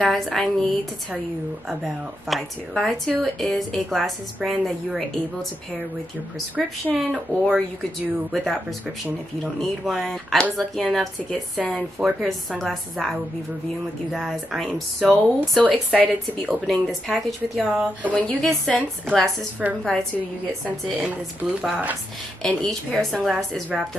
Guys, I need to tell you about Fytoo. Fytoo is a glasses brand that you are able to pair with your prescription or you could do without prescription if you don't need one. I was lucky enough to get sent four pairs of sunglasses that I will be reviewing with you guys. I am so, so excited to be opening this package with y'all. When you get sent glasses from Fytoo, you get sent it in this blue box and each pair of sunglasses is wrapped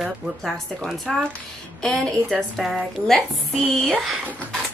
up with plastic on top and a dust bag. Let's see. I'm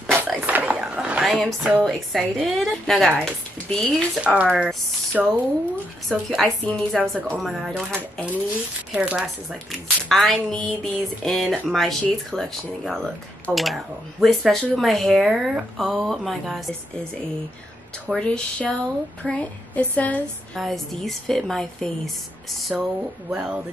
so excited, y'all. I am so excited. Now, guys, these are so, so cute. I seen these. I was like, oh my God, I don't have any pair of glasses like these. I need these in my shades collection. Y'all look. Oh, wow. With, Especially with my hair. Oh my gosh. This is a tortoise shell print it says. Guys these fit my face so well. The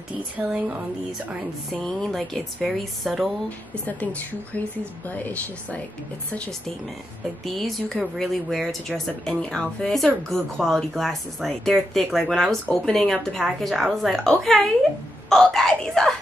detailing on these are insane. Like it's very subtle. It's nothing too crazy but it's just like it's such a statement. Like these you could really wear to dress up any outfit. These are good quality glasses. Like they're thick. Like when i was opening up the package i was like okay okay these are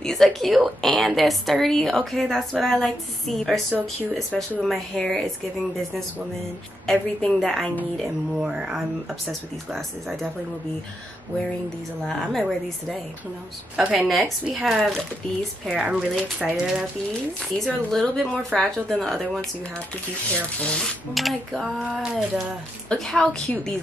these are cute and they're sturdy. Okay that's what i like to see. Are so cute especially when my hair is giving businesswoman everything that i need and more. I'm obsessed with these glasses. I definitely will be wearing these a lot. I might wear these today. Who knows? Okay next we have these pair. I'm really excited about these. These are a little bit more fragile than the other ones so you have to be careful. Oh my god. Uh, look how cute these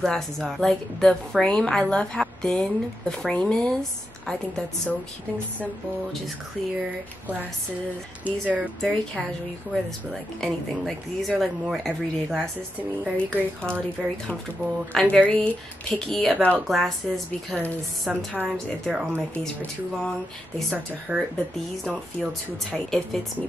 glasses are. Like the frame i love how thin the frame is I think that's so cute. Things simple, just clear glasses. These are very casual. You can wear this with like anything. Like these are like more everyday glasses to me. Very great quality, very comfortable. I'm very picky about glasses because sometimes if they're on my face for too long, they start to hurt. But these don't feel too tight. It fits me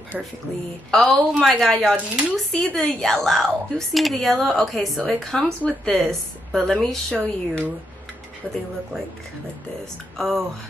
perfectly. Oh my god, y'all. Do you see the yellow? You see the yellow? Okay, so it comes with this. But let me show you what they look like like this. Oh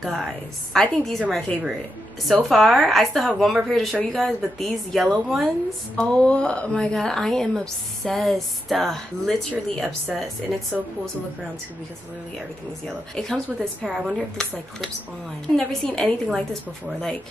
guys. I think these are my favorite. So far i still have one more pair to show you guys but these yellow ones oh my god i am obsessed. Uh, literally obsessed. And it's so cool to look around too because literally everything is yellow. It comes with this pair. I wonder if this like clips on. I've never seen anything like this before. Like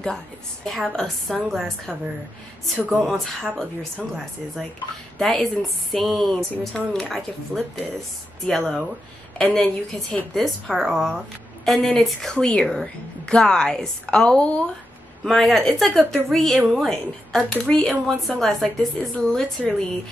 guys. They have a sunglass cover to go on top of your sunglasses. Like that is insane. So you're telling me i can flip this yellow and then you can take this part off and then it's clear. Guys oh my god. It's like a three in one a three in one sunglass. Like this is literally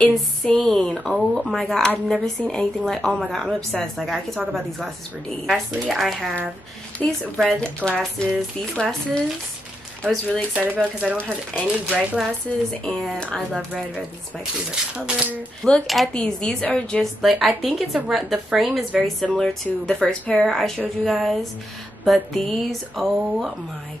insane. Oh my god. I've never seen anything like oh my god i'm obsessed. Like i could talk about these glasses for days. Lastly i have these red glasses. These glasses i was really excited about because i don't have any red glasses and i love red. Red is my favorite color. Look at these. These are just like i think it's a the frame is very similar to the first pair i showed you guys but these oh my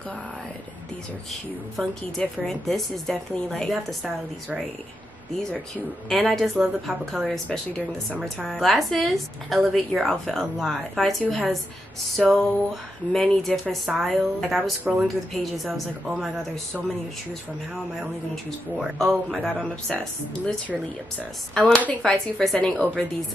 god these are cute. Funky different. This is definitely like you have to style these right these are cute. And i just love the pop of color especially during the summertime. Glasses elevate your outfit a lot. Fytoo has so many different styles. Like i was scrolling through the pages i was like oh my god there's so many to choose from. How am i only going to choose four? Oh my god i'm obsessed. Literally obsessed. I want to thank Fytoo for sending over these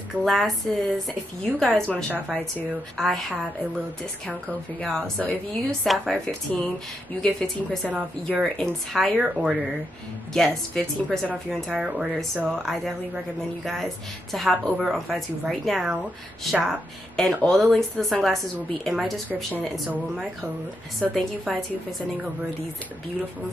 glasses. If you guys want to shop Fytoo i have a little discount code for y'all. So if you use sapphire 15 you get 15 percent off your entire order. Yes 15 percent off your entire order. So I definitely recommend you guys to hop over on Fytoo right now shop and all the links to the sunglasses will be in my description and so will my code. So thank you Fytoo for sending over these beautiful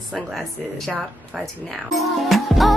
sunglasses. Shop Fytoo now oh,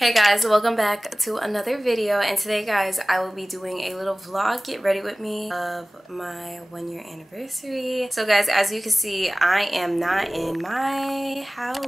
hey guys welcome back to another video and today guys I will be doing a little vlog get ready with me of my one year anniversary so guys as you can see I am not in my house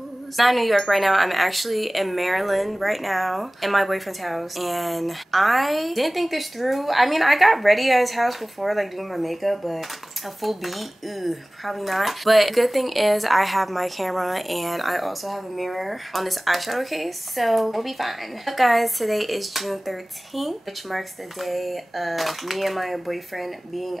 not in New York right now I'm actually in Maryland right now in my boyfriend's house and I didn't think this through. I mean, I got ready at his house before like doing my makeup, but a full beat. Ooh, probably not. But good thing is I have my camera and I also have a mirror on this eyeshadow case. So we'll be fine. But guys, today is June 13th, which marks the day of me and my boyfriend being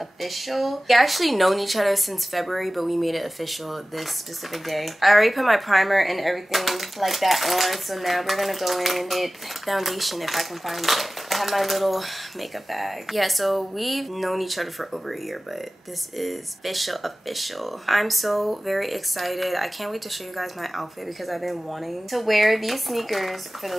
official. We actually known each other since February, but we made it official this specific day. I already put my primer and everything like that on. So now we're gonna go in with foundation if I can find it. I have my little makeup bag. Yeah, so we've known each other for over a year, but this is official official. I'm so very excited. I can't wait to show you guys my outfit because I've been wanting to wear these sneakers for the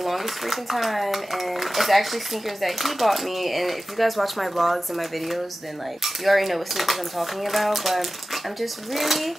longest freaking time and it's actually sneakers that he bought me and if you guys watch my vlogs and my videos then like you already know what sneakers I'm talking about but I'm just really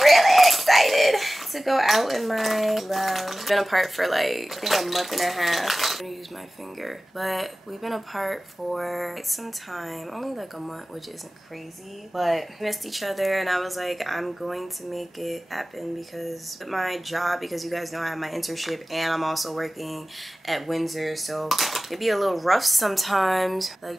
really excited to go out in my love. Been apart for like, I think a month and a half. I'm gonna use my finger. But we've been apart for quite some time. Only like a month, which isn't crazy. But we missed each other and I was like, I'm going to make it happen because my job, because you guys know I have my internship and I'm also working at Windsor. So it'd be a little rough sometimes, like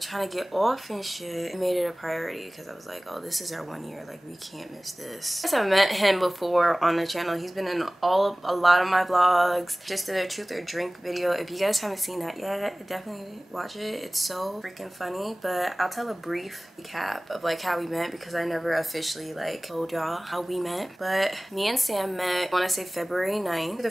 trying to get off and shit. I made it a priority because I was like, oh, this is our one year. Like we can't miss this. I have met him before on the channel. He's been in all of, a lot of my vlogs. Just did a truth or drink video. If you guys haven't seen that yet, definitely watch it. It's so freaking funny. But I'll tell a brief recap of like how we met because I never officially like told y'all how we met. But me and Sam met, I want to say February 9th, either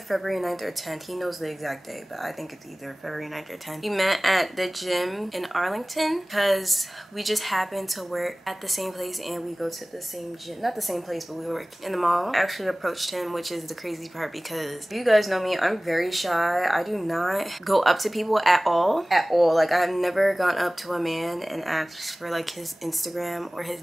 February 9th or 10th. He knows the exact day, but I think it's either February 9th or 10th. We met at the gym in Arlington because we just happened to work at the same place and we go to the same gym. Not the same place, but we work in the mall. I actually approached him, which is the crazy part because you guys know me, I'm very shy. I do not go up to people at all. At all. Like I've never gone up to a man and asked for like his Instagram or his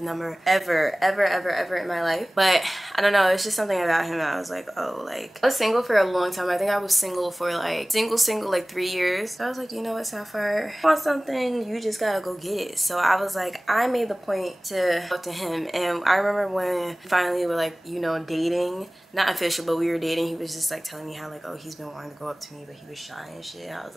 number ever, ever, ever, ever in my life. But I don't know, it's just something about him that I was like, oh, like I was single for a long time. I think I was single for like single, single like three years. So I was like, you know what, Sapphire, want something, you just gotta go get it. So I was like, I made the point to talk to him. And I remember when finally we're like, you know, dating not but we were dating he was just like telling me how like oh he's been wanting to go up to me but he was shy and shit. I was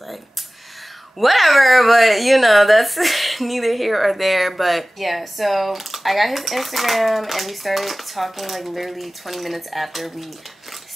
like whatever but you know that's neither here or there but yeah so i got his instagram and we started talking like literally 20 minutes after we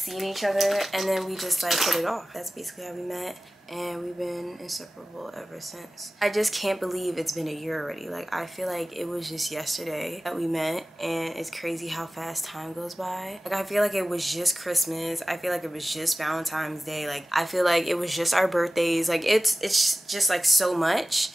seen each other and then we just like hit it off. That's basically how we met and we've been inseparable ever since. I just can't believe it's been a year already. Like I feel like it was just yesterday that we met and it's crazy how fast time goes by. Like I feel like it was just Christmas. I feel like it was just Valentine's Day. Like I feel like it was just our birthdays. Like it's it's just like so much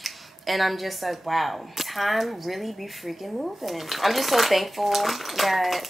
and I'm just like, wow, time really be freaking moving. I'm just so thankful that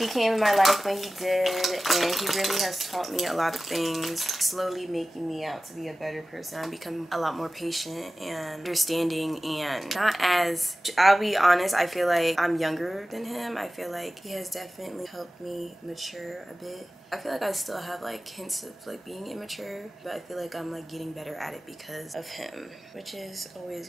he came in my life when he did and he really has taught me a lot of things slowly making me out to be a better person. I've become a lot more patient and understanding and not as i'll be honest i feel like i'm younger than him. I feel like he has definitely helped me mature a bit I feel like I still have like hints of like being immature, but I feel like I'm like getting better at it because of him, which is always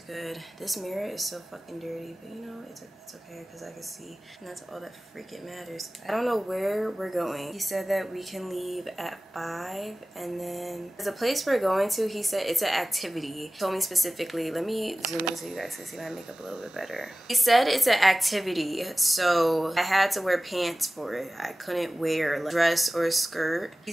good. This mirror is so fucking dirty, but you know, it's, it's okay because I can see and that's all that freaking matters. I don't know where we're going. He said that we can leave at 5 and then there's a place we're going to. He said it's an activity. He told me specifically, let me zoom in so you guys can see my makeup a little bit better. He said it's an activity, so I had to wear pants for it. I couldn't wear like dress or skirt. He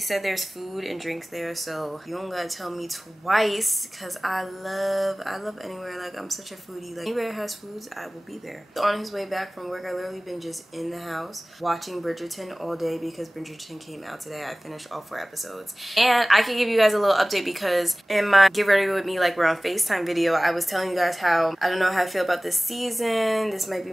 said there's food and drinks there, so you don't gotta tell me twice because I love, I love anywhere. Like I'm such a foodie. Like anywhere has foods, I will be there. On his way back from work, I literally been just in the house watching Bridgerton all day because Bridgerton came out today. I finished all four episodes. And I can give you guys a little update because in my Get Ready With Me like we're on FaceTime video, I was telling you guys how I don't know how I feel about this season. This might be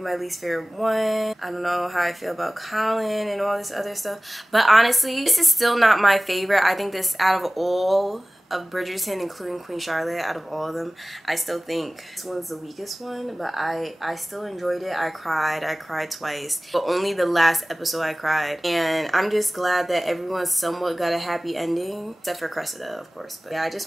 my least favorite one. I don't know how I feel about Colin and all this other stuff. But honestly, this is still not my favorite. I think this out of all of Bridgerton, including Queen Charlotte, out of all of them, I still think this one's the weakest one, but I, I still enjoyed it. I cried. I cried twice, but only the last episode I cried. And I'm just glad that everyone somewhat got a happy ending, except for Cressida, of course. But yeah, I just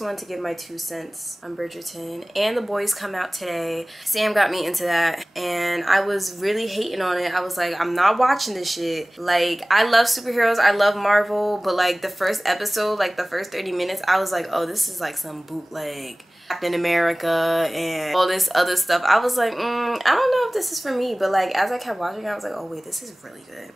wanted to give my two cents on Bridgerton. And The Boys come out today. Sam got me into that, and I was really hating on it. I was like, I'm not watching this shit. Like, I love superheroes. I love Marvel, but like the first episode, like the first 30 minutes, I was like, oh, this is like some bootleg. Captain America and all this other stuff. I was like, mm, I don't know if this is for me. But like as I kept watching, I was like, oh wait, this is really good.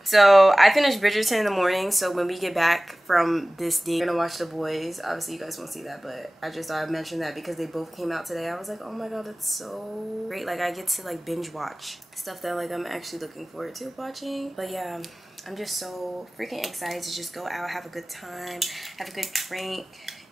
So I finished Bridgerton in the morning. So when we get back from this day, we're gonna watch The Boys. Obviously you guys won't see that, but I just thought I'd mention that because they both came out today. I was like, oh my god, that's so great. Like I get to like binge watch stuff that like I'm actually looking forward to watching. But yeah. I'm just so freaking excited to just go out, have a good time, have a good drink,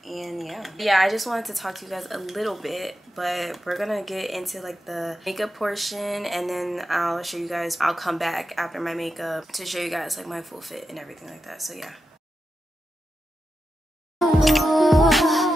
and yeah yeah i just wanted to talk to you guys a little bit but we're gonna get into like the makeup portion and then i'll show you guys i'll come back after my makeup to show you guys like my full fit and everything like that so yeah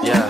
Yeah.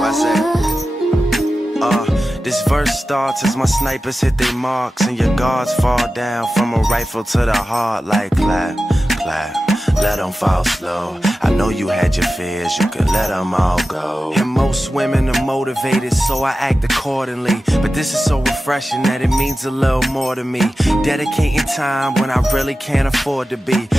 What's that? Uh, this verse starts as my snipers hit their marks and your guards fall down from a rifle to the heart like clap, clap. Let them fall slow. I know you had your fears, you could let them all go. And most women are motivated, so I act accordingly. But this is so refreshing that it means a little more to me. Dedicating time when I really can't afford to be.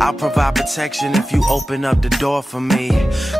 I'll provide protection if you open up the door for me.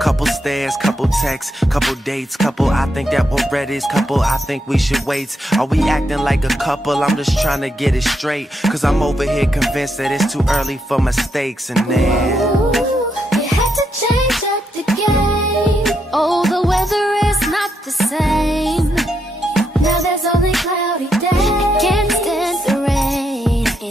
Couple stares, couple texts, couple dates, couple I think that we're ready, couple I think we should wait. Are we acting like a couple? I'm just trying to get it straight. Cause I'm over here convinced that it's too early for mistakes and then. Ooh,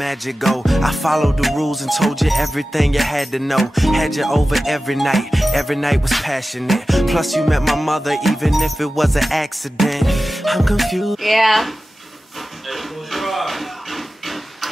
magic go? I followed the rules and told you everything you had to know. Had you over every night, every night was passionate. Plus, you met my mother, even if it was an accident. I'm confused. yeah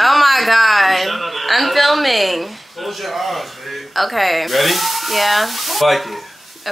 oh my god i'm filming Close your eyes, babe. okay Ready? yeah Like it.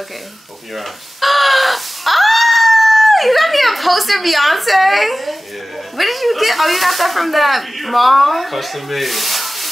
okay Open your eyes. oh you got me a poster beyonce Yeah. where did you get oh you got that from that mall Custom made.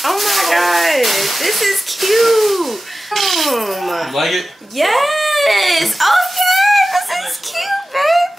Oh my god, this is cute. Um, Like it? yes. Okay, this is cute, babe.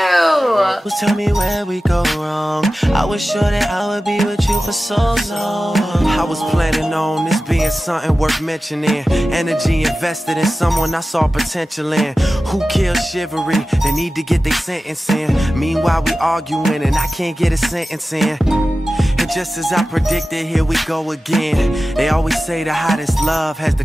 Thank you. Well, tell me where we go wrong. I was sure that I would be with you for so long. I was planning on this being something worth mentioning. Energy invested in someone I saw potential in. Who killed chivalry? They need to get their sentence in. Meanwhile, we arguing and I can't get a sentence in. And just as I predicted, here we go again. They always say the hottest love has the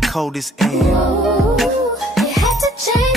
coldest end. Ooh, you had to change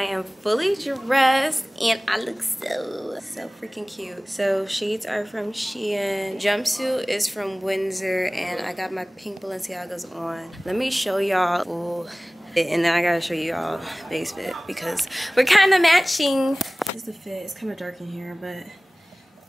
I am fully dressed and I look so, so freaking cute. So, shades are from Shein. Jumpsuit is from Windsor, and I got my pink Balenciagas on. Let me show y'all full fit, and then I gotta show y'all base fit because we're kind of matching. Here's the fit. It's kind of dark in here, but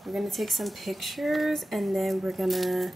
we're gonna take some pictures and then we're gonna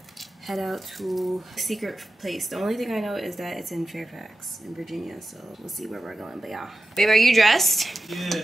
head out to a secret place. The only thing I know is that it's in Fairfax in Virginia, so we'll see where we're going. But yeah. Babe, are you dressed? Yeah.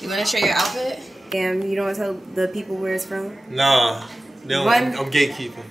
You wanna show your outfit? Damn, you don't wanna tell the people where it's from? Nah. One- I'm, gatekeeping.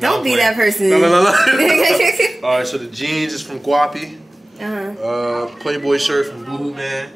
Don't I'm be that person. No, no, no, no. All right, so the jeans is from Guapi. uh-huh. Uh, Playboy shirt from Boohoo Man.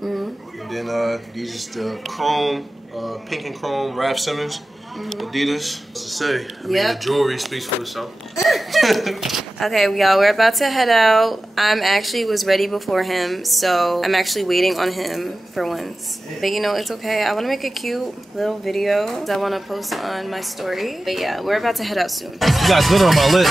Mm-hmm. And then uh, these is the chrome, uh, pink and chrome Raf Simons. Mm-hmm. Adidas. What's to say? I mean, the jewelry speaks for itself. Okay, y'all, we're about to head out. I'm actually was ready before him, so I'm actually waiting on him for once. But you know, it's okay. I want to make a cute little video that I want to post on my story. But yeah, we're about to head out soon. You got glitter on my lips.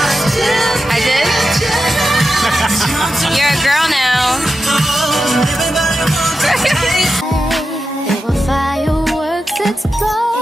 I did? You're a girl now. There were fireworks exploding,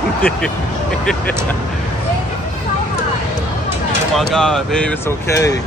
Oh my God, babe, it's okay.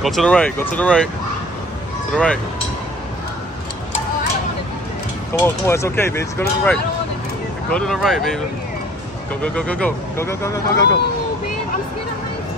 Go to the right. Go to the right. To the right. Come on, come on. It's okay, baby. Just go to the right. Go to the right, baby. Go, go, go, go, go. Go, go, go, go, go, go, go. Babe.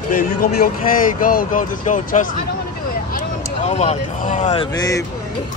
Babe, you're gonna be okay. Go, go, just go. Trust me. I don't want to do it. I don't want to do it. Oh my god, babe.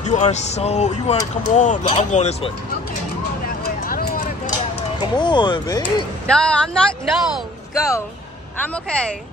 You are so you are come on. I'm going this way. Okay, I'm going that way. I don't want to go that way. Come on, babe. No, I'm not. No, go. I'm okay.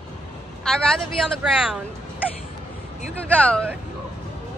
I'd rather be on the ground. you can go.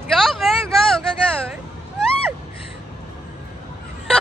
Go, babe. Go, go, go.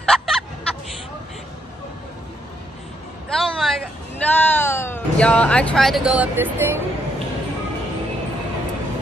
oh my god. No. Y'all, I tried to go up this thing.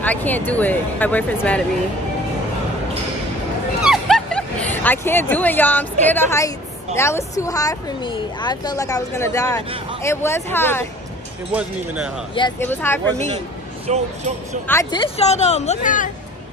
I can't do it. My boyfriend's mad at me. I can't do it, y'all. I'm scared of heights. That was too high for me. I felt like I was gonna die. It was high. It wasn't even that high. Yes, it was high It for me. that- Show, show, show. I did show them. Look how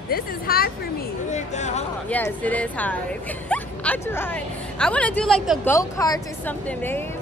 this is high for me. It ain't that high. Yes, it is high. I tried. I want to do like the go karts or something, babe.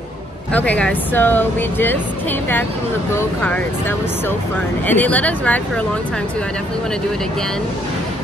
Okay, guys. So we just came back from the go karts. That was so fun, and they let us ride for a long time too. I definitely want to do it again,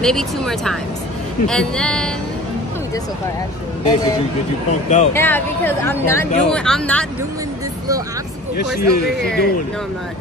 maybe two more times. And then what we did so far, actually. Yeah, cause you, cause you punked out. yeah, because I'm not Bumped out. doing. I'm not doing this little obstacle Yes, course she over. Here. doing it. no, I'm not.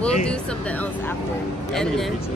We'll Yeah. do something else after. I'm and then pizza,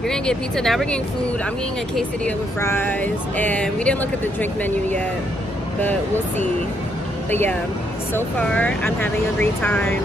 you're gonna get pizza. Now we're getting food. I'm getting a quesadilla with fries, and we didn't look at the drink menu yet, but we'll see. But yeah, so far I'm having a great time.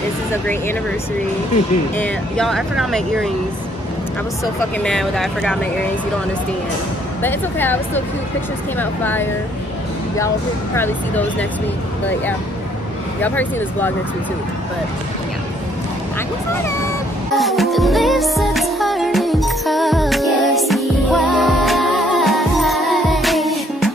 This is a great anniversary, and y'all, I forgot my earrings. I was so fucking mad with that. I forgot my earrings. You don't understand, but it's okay. I was still cute. Pictures came out fire. Y'all will probably see those next week. But yeah, y'all probably see this vlog next week too. But yeah, I'm excited.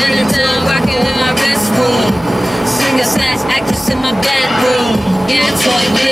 Anytime rocking in my restroom. Singer slash actress in my bedroom. Yeah, toy